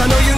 I know you